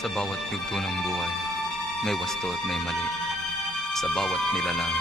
Sa bawat yugto ng buhay, may wasto at may mali. Sa bawat nilalang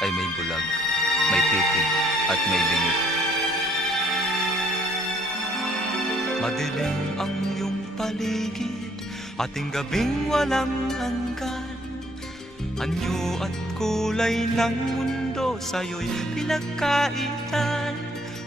ay may bulag, may titig at may lingi. Madilim ang iyong paligid, ating gabing walang hanggan. Anyo at kulay ng mundo sa'yo'y pinagkaitan.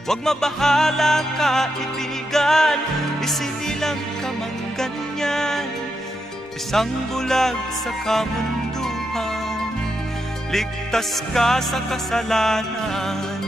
Huwag mabahala kaibigan, isinilang ka mang ganyan. Isang bulag sa kamunduhan, ligtas ka sa kasalanan.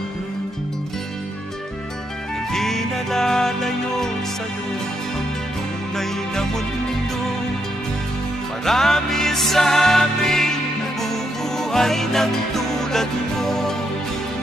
Hindi nalalayo sa'yo ang tunay na mundo. Marami sa amin nabubuhay ng tulad mo.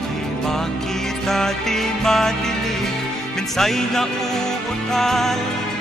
Di makita, di madinig, minsay nauutal.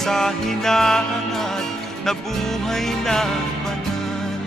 Sa hinahangat na buhay na banal.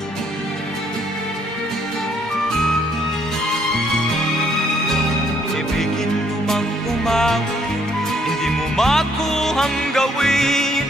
Ibigin mo mang umawi, hindi mo makuhang gawin.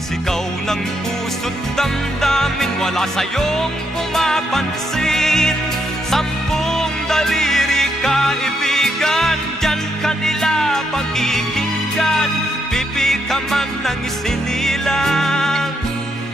Sigaw ng puso't damdamin, wala sa'yong pumapansin. Sampung daliri kaibigan, dyan kanila pagkikinggan. Pipi ka man ng isinilang,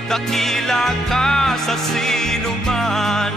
dakila ka sa sinuman.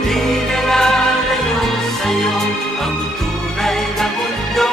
Di nalalayo sa'yo ang tunay na mundo.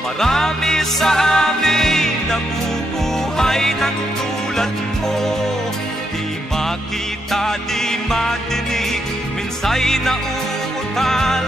Marami sa amin nabubuhay ng tulad mo. Di makita, di madinig, minsay nauutal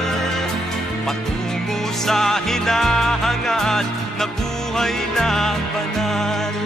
Patungo sa hinahangad na buhay na banal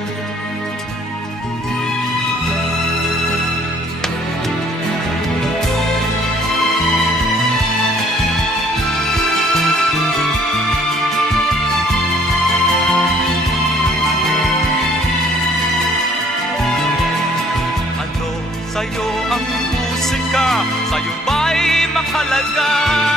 Ano sa'yo ang musika? Sa'yo ba'y mahalaga?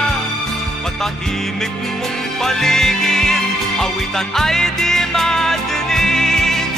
Matahimik mong paligid. Awitan ay di madinig.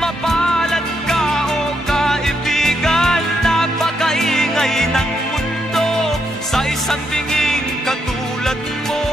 Mapalad ka o kaibigan Napakaingay ng mundo. Sa isang binging katulad mo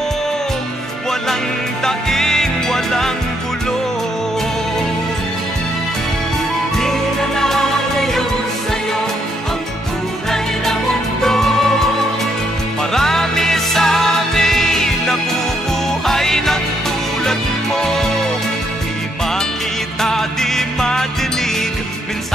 Walang daing, walang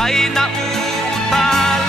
minsay nauutal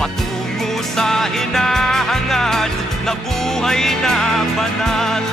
Patungo sa hinahangad na buhay na banal.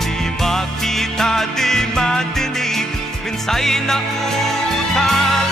Di makita, di madinig, minsay nauutal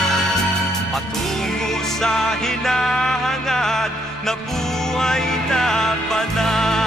Patungo sa hinahangad na buhay na banal